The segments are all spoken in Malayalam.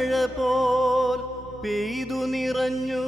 പെരുമഴ പോൽ പെയ്തു നിറഞ്ഞു.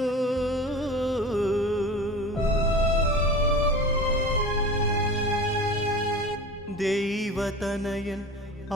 ദൈവതനയൻ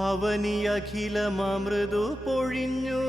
അവനി അഖിലമൃതു പൊഴിഞ്ഞു.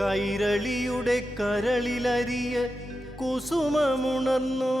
കൈരളിയുടെ കരളിലരിയ കുസുമമുണർന്നു.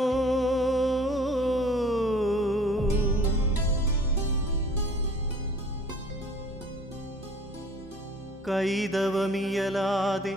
കൈതവമിയലാതെ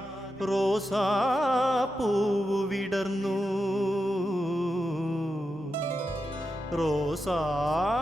റോസാപ്പൂവു വിടർന്നു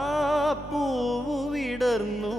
റോസാപ്പൂവു വിടർന്നു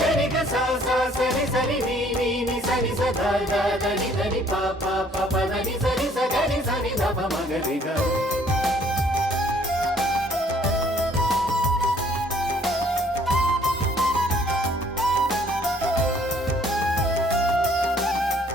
గరిగ సా సా సరి సరి ని ని ని సరి స ద ద ద ని ద ని ప ప ప ప ద ని సరి స గ ని స ని ద ప మ గ రి గ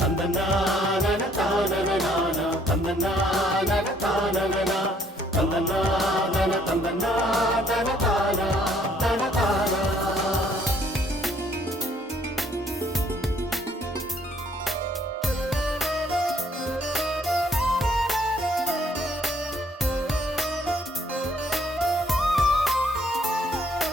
తందనానన తానననాన తందనానన తాననన తందనానన తందనా తన తాన తన తాన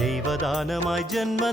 ദൈവദാനമായി ജന്മ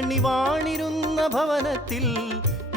എണ്ണി വാണിരുന്ന ഭവനത്തിൽ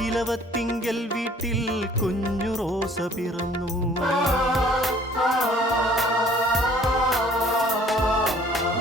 ഇലവത്തിങ്കൽ വീട്ടിൽ കുഞ്ഞു റോസ പിറന്നു.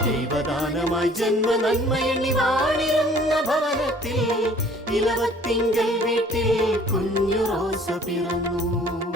ദൈവദാനമായി ജന്മ എണ്ണി വാണിരുന്ന ഭവനത്തിൽ ഇലവത്തിങ്കൽ വീട്ടിൽ കുഞ്ഞു റോസ പിറന്നു.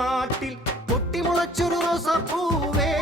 നാട്ടിൽ പൊട്ടിമുളച്ചൊരു റോസപ്പൂവേ.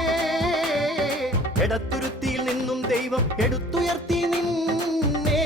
എടത്തുരുത്തിയിൽ നിന്നും ദൈവം എടുത്തുയർത്തി നിന്നേ.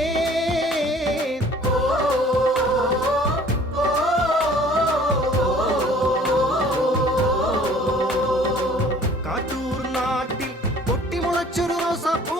കാട്ടൂർ നാട്ടിൽ പൊട്ടിമുളച്ചൊരു റോസപ്പൂവേ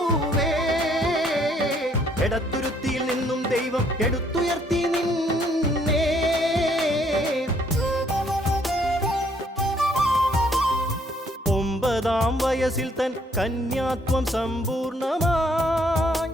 വയസ്സിൽ തൻ കന്യാത്വം സമ്പൂർണമായി.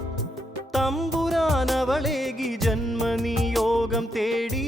തമ്പുരാനവളേകി ജന്മനിയോഗം തേടി.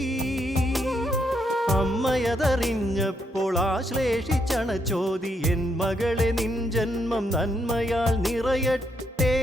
അമ്മയതറിഞ്ഞപ്പോൾ ആശ്ലേഷിച്ചണ ചോദി എൻ മകളെ നിൻ ജന്മം നന്മയാൽ നിറയട്ടെ.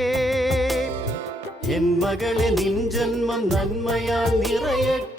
എൻ മകളെ നിൻ ജന്മം നന്മയാൽ നിറയട്ടെ.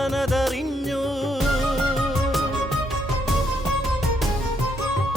അപ്പനതറിഞ്ഞു.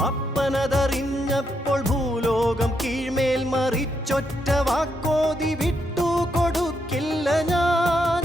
അപ്പനതറിഞ്ഞപ്പോൾ ഭൂലോകം കീഴ്മേൽ മറിച്ചൊറ്റ വാക്കോതി വിട്ടു കൊടുക്കില്ല ഞാൻ.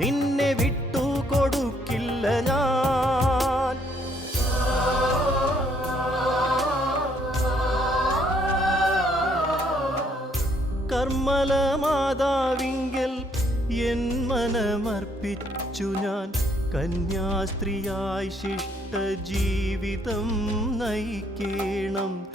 നിന്നെ വിട്ടു കൊടുക്കില്ല ഞാൻ. കർമ്മല മാതാവിങ്കൽ എൻ മനമർപ്പിച്ചു ഞാൻ. കന്യാസ്ത്രീയായി ശിഷ്ട ജീവിതം നയിക്കേണം.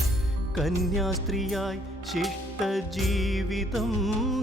കന്യാസ്ത്രീയായി ശിഷ്ട ജീവിതം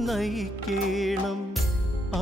നയിക്കേണം.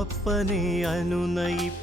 അപ്പനെ അനുനയിപ്പിച്ചനുഗ്രഹം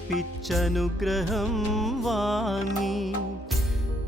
വാങ്ങി.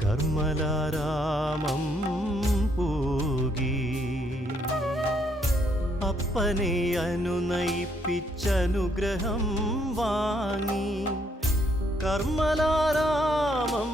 കർമ്മലാരാമം അപ്പനെ അനുനയിപ്പിച്ചനുഗ്രഹം വാങ്ങി. കർമ്മലാരാമം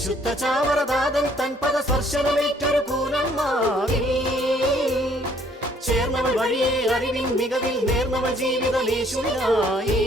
വിശുദ്ധ ചാവറദാതൻ തൻ പദസ്പർശനമേറ്റൊരു കൂനമ്മാവിൽ ചേർന്നവൾ വഴിയെ അറിവിൻ മികവിൽ നേർന്നവൾ ജീവിതമേശുവിനായി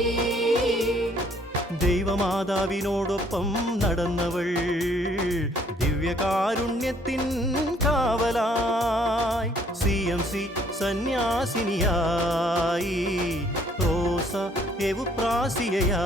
ദൈവമാതാവിനോടൊപ്പം നടന്നവൾ ദിവ്യകാരുണ്യത്തിൻ കാവലായി. സി എം സി സന്യാസിനിയായി. റോസ എവുപ്രാസിയയായി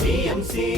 സി എം സി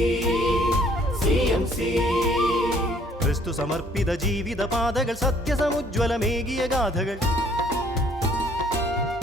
ക്രിസ്തു സമർപ്പിത ജീവിത പാതകൾ സത്യസമുജ്വലമേകിയ ഗാഥകൾ.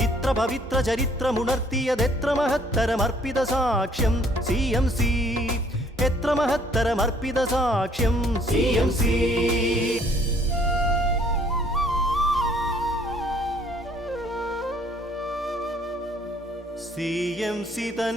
ഇത്ര പവിത്ര ചരിത്രമുണർത്തിയതെത്ര മഹത്തരമർപ്പിത സാക്ഷ്യം? സി എം സി എത്ര മഹത്തരമർപ്പിത സാക്ഷ്യം? C M C C M C തൻ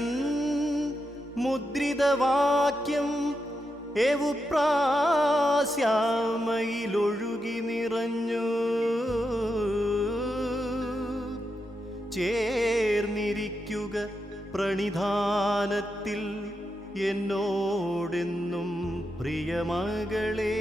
മുദ്രിതവാക്യം എവു പ്രാസ്യാമയിലൊഴുകി നിറഞ്ഞു. ചേർന്നിരിക്കുക പ്രണിധാനത്തിൽ എന്നോടെന്നും പ്രിയമകളെ.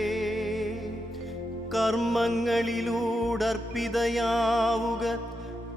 കർമ്മങ്ങളിലൂടർപ്പിതയാവുക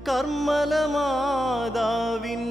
കർമ്മലമാതാവിൻ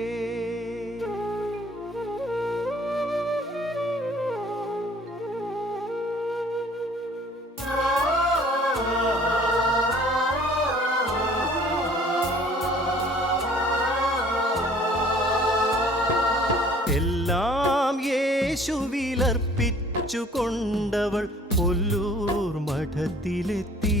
യേശുവിലർപ്പിച്ചു കൊണ്ടവൾ കൊല്ലൂർ മഠത്തിലെത്തി.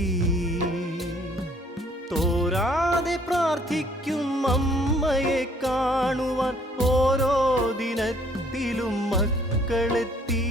തോരാതെ പ്രാർത്ഥിക്കും അമ്മയെ കാണുവാൻ ഓരോ ദിനത്തിലും മക്കളെത്തി.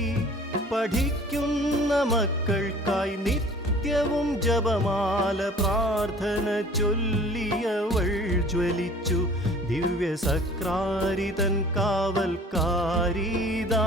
പഠിക്കുന്ന മക്കൾക്കായി നിത്യവും ജപമാല പ്രാർത്ഥന ചൊല്ലിയവൾ ജ്വലിച്ചു. ദിവ്യ സക്രാരിതൻ കാവൽക്കാരീതാ.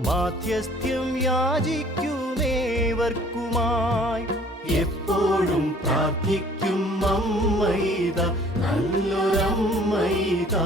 മാധ്യസ്ഥ്യം യാചിക്കുമേവർക്കുമായി എപ്പോഴും പ്രാർത്ഥിക്കും അമ്മയിത നല്ലൊരമ്മയിത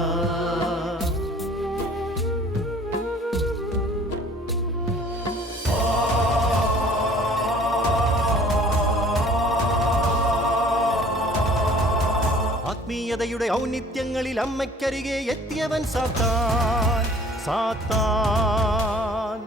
ആത്മീയതയുടെ ഔന്നിത്യങ്ങളിൽ അമ്മയ്ക്കരികെ എത്തിയവൻ സാത്താൻ സാത്താൻ.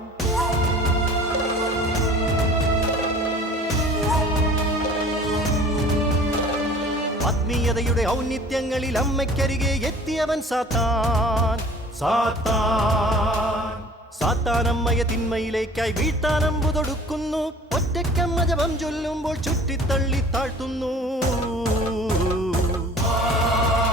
ആത്മീയതയുടെ ഔന്നിത്യങ്ങളിൽ അമ്മയ്ക്കരികെ എത്തിയവൻ സാത്താൻ സാത്താൻ. സാത്താനമ്മയെ തിന്മയിലേക്കായി വീട്ടാനമ്പു തൊടുക്കുന്നു. ഒറ്റയ്ക്കമ്മ ജപം ചൊല്ലുമ്പോൾ ചുറ്റിത്തള്ളി താഴ്ത്തുന്നു.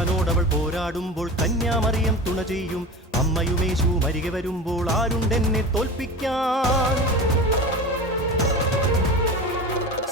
സാത്താനോടവൾ പോരാടുമ്പോൾ കന്യാമറിയം തുണ ചെയ്യും. അമ്മയുമേശു മരികെ വരുമ്പോൾ ആരുണ്ടെന്നെ തോൽപ്പിക്കാൻ?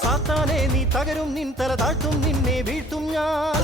സാത്താനെ നീ തകരും നിൻ തല താഴ്ത്തും നിന്നെ വീഴ്ത്തും ഞാൻ.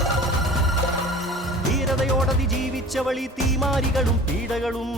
ധീരതയോടതി ജീവിച്ചവളി തീമാരികളും പീഡകളും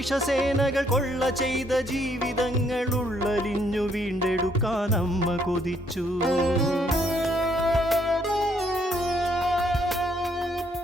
വിഷസേനകൾ കൊള്ള ചെയ്ത ജീവിതങ്ങൾ ഉള്ളലിഞ്ഞു വീണ്ടെടുക്കാൻ അമ്മ കൊതിച്ചു.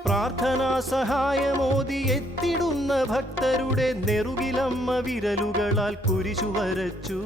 പ്രാർത്ഥനാ സഹായമോതി എത്തിടുന്ന ഭക്തരുടെ നെറുകിലമ്മ വിരലുകളാൽ കുരിശു വരച്ചു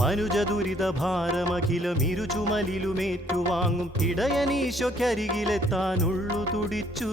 മനുജ ദുരിത ഭാരമഖിലം ഇരുചുമലിലുമേറ്റുവാങ്ങും ഇടയനീശോക്കരികിലെത്താനുള്ളു തുടിച്ചു.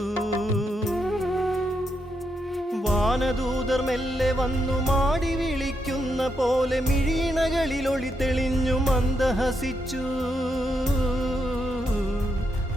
വാനദൂതർ മെല്ലെ വന്നു മാടി വിളിക്കുന്ന പോലെ മിഴീണകളിൽ ഒളി തെളിഞ്ഞു മന്ദഹസിച്ചു.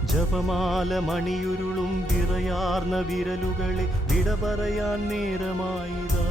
ജപമാല മണിയുരുളും വിറയാർന്ന വിരലുകളെ വിട പറയാൻ നേരമായിതാ.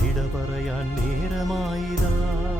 വിട പറയാൻ നേരമായിതാ.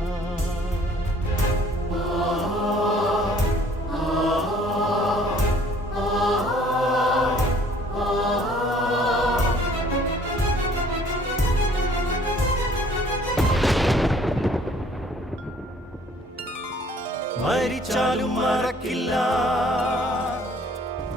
മരിച്ചാലും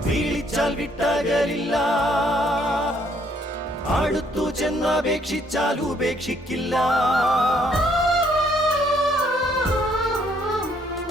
വിളിച്ചാൽ വിട്ടകലില്ല. അടുത്തു ചെന്നപേക്ഷിച്ചാൽ ഉപേക്ഷിക്കില്ല.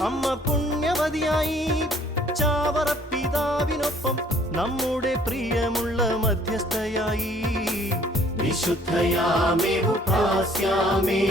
അമ്മ പുണ്യവതിയായി ചാവറ പിതാവിനൊപ്പം നമ്മുടെ പ്രിയമുള്ള മധ്യസ്ഥയായി. വിശുദ്ധയാമേവു പ്രാസ്യാമേ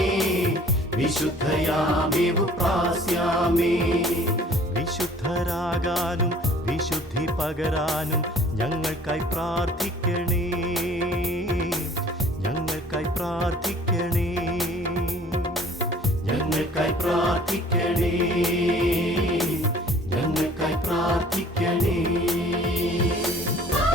വിശുദ്ധരാകാനും വിശുദ്ധി പകരാനും ഞങ്ങൾക്കായി പ്രാർത്ഥിക്കണേ. ഞങ്ങൾക്കായി പ്രാർത്ഥിക്കണേ. ഞങ്ങൾക്കായി പ്രാർത്ഥിക്കണേ. ഞങ്ങൾക്കായി പ്രാർത്ഥി